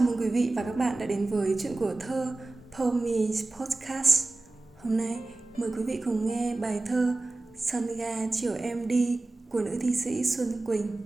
Chào mừng quý vị và các bạn đã đến với chuyện của thơ Poemies Podcast. Hôm nay mời quý vị cùng nghe bài thơ Sun ga chiều em đi của nữ thi sĩ Xuân Quỳnh.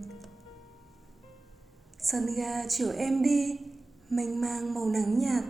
Sun ga chiều em đi, mênh mang màu nắng nhạt,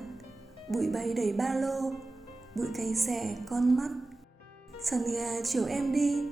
bụi bay đầy ba lô, bụi cay xẻ con mắt. Sân ga chiều em đi,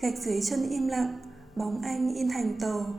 gạch dưới chân im lặng, bóng anh in thành tàu,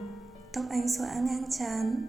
tóc anh xõa ngang chán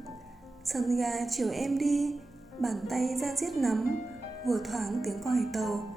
Sân ga chiều em đi, Bàn tay ra giết nắm, Vừa thoáng tiếng còi tàu.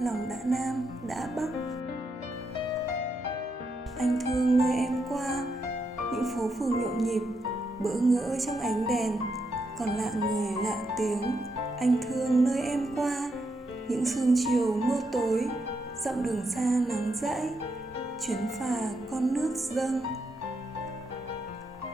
Lòng đã nam, đã bắc. Anh thương nơi em qua, Những phố phường nhộn nhịp, Bỡ ngỡ trong ánh đèn. Còn lạ người, lạ tiếng, Anh thương nơi em qua. Những sương chiều mưa tối, Dặm đường xa nắng dãi, Chuyến phà con nước dâng.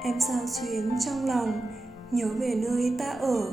Em sao xuyến trong lòng nhớ về nơi ta ở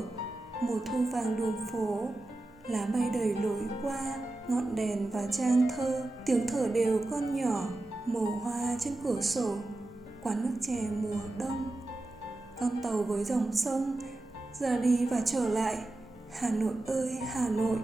mùa thu vàng đường phố. Lá bay đầy lối qua, ngọn đèn và trang thơ. Tiếng thở đều con nhỏ, màu hoa trên cửa sổ. Quán nước chè mùa đông. Con tàu với dòng sông, ra đi và trở lại. Hà nội ơi, hà nội.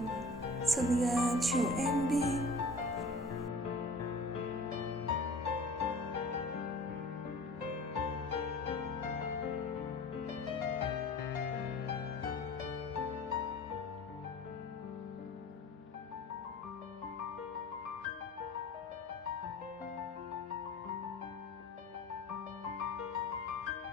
Sân ga chiều em đi.